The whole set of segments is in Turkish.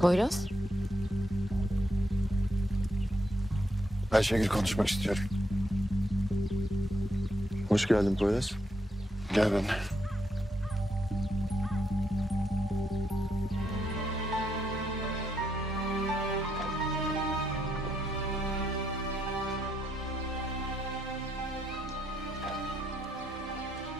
Poyraz? Ayşegül konuşmak istiyorum. Hoş geldin Poyraz. Gel benimle.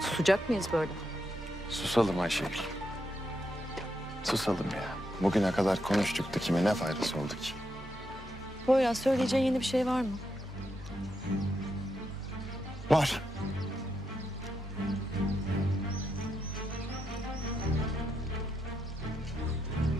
Susacak mıyız böyle? Susalım Ayşegül. Susalım ya. Bugüne kadar konuştuk da kime ne faydası oldu ki? Poyraz söyleyeceğin yeni bir şey var mı? Var.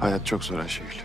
Hayat çok zor Ayşegül.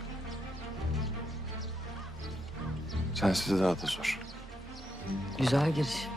Sensiz daha da zor. Güzel giriş.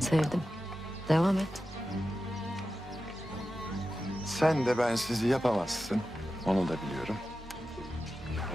Sevdim. Devam et. Sen de ben sizi yapamazsın. Onu da biliyorum.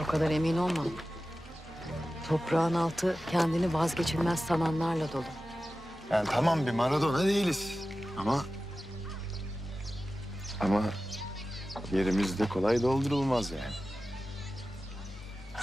O kadar emin olma. Toprağın altı kendini vazgeçilmez sananlarla dolu. Yani tamam bir Maradona değiliz. Ama... Ama yerimiz de kolay doldurulmaz yani.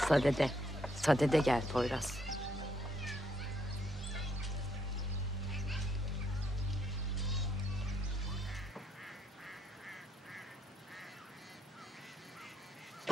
Sadede. Sadede gel Poyraz.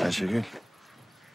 Ayşegül,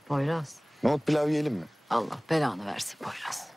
Poyraz. nohut pilav yiyelim mi? Allah belanı versin Poyraz.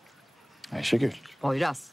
Ayşegül, Poyraz.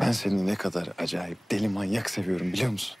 ben seni ne kadar acayip deli manyak seviyorum biliyor musun?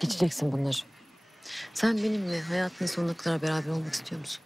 Geçeceksin bunları. Sen benimle hayatının sonuna kadar beraber olmak istiyor musun?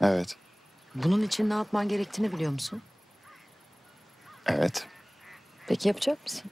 Evet, Bunun için ne yapman gerektiğini biliyor musun? evet. Peki yapacak mısın?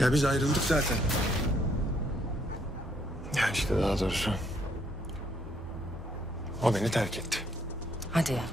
Ya biz ayrıldık zaten. Ya işte daha doğrusu. O beni terk etti. Hadi ya.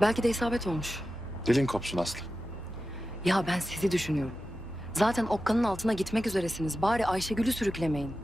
Belki de isabet olmuş. Dilin kopsun Aslı. Ya ben sizi düşünüyorum. Zaten okkanın altına gitmek üzeresiniz. Bari Ayşegül'ü sürüklemeyin.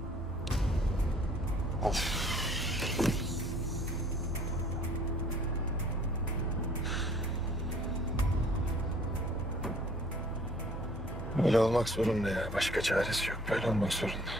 Böyle olmak zorunda ya. Başka çaresi yok. Böyle olmak zorunda.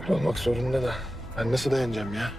Böyle olmak zorunda da. Ben nasıl dayanacağım ya?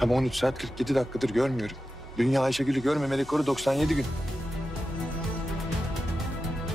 Ama 13 saat 47 dakikadır görmüyorum. Dünya Ayşegül'ü görmeme rekoru 97 gün.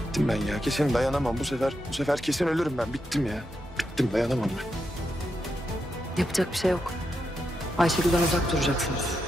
Bittim ben ya. Kesin dayanamam bu sefer. Bu sefer kesin ölürüm ben. Bittim ya. Bittim dayanamam ben. Yapacak bir şey yok. Ayşegül'den uzak duracaksınız.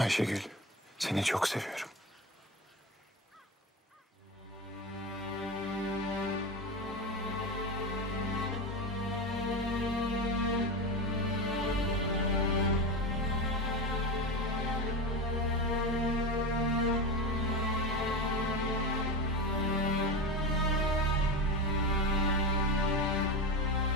Ayşegül seni çok seviyorum.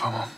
Yapamam.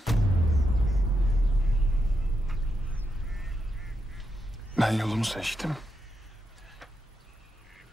Ben yolumu seçtim.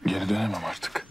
Geri dönemem artık.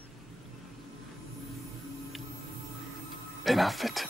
Beni affet.